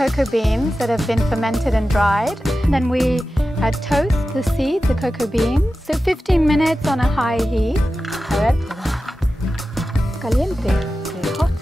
cocoa beans that have been fermented and dried. Then we uh, toast the seeds, the cocoa beans. So 15 minutes on a high heat. Caliente, hot.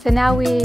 So now we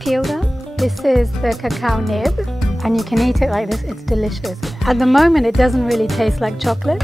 peel them. This is the cacao nib and you can eat it like this, it's delicious. At the moment it doesn't really taste like chocolate,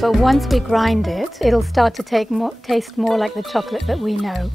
but once we grind it, it'll start to take more, taste more like the chocolate that we know.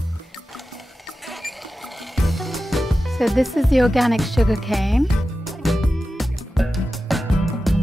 So this is the organic sugar cane.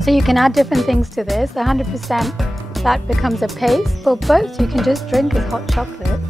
So you can add different things to this. 100% that becomes a paste. For both, you can just drink as hot chocolate.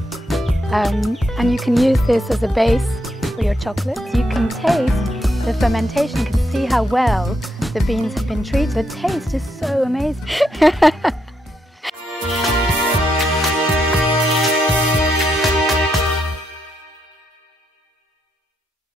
Um, and you can use this as a base for your chocolates. You can taste the fermentation, you can see how well the beans have been treated. The taste is so amazing.